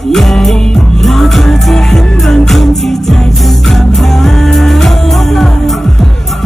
ใหเธอจะเห็นบางคนที่ใจจะตามหา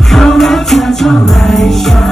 เขารักเธอเท่าไรฉัน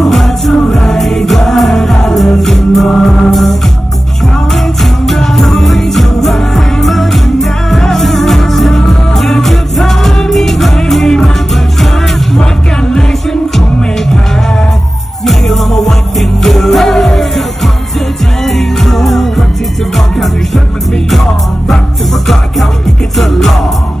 county with me on Rock to my clock, how it gets along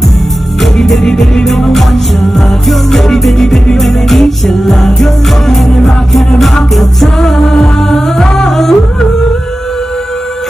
Baby, baby, baby, baby, want your love. Your Baby, baby, baby, baby, need your love. Your Go ahead and rock, can and rock your time?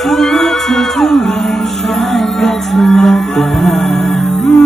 Come on, take the right, shine, that's another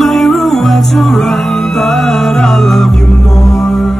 My room's alright, but I love you more.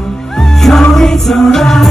Come, it's alright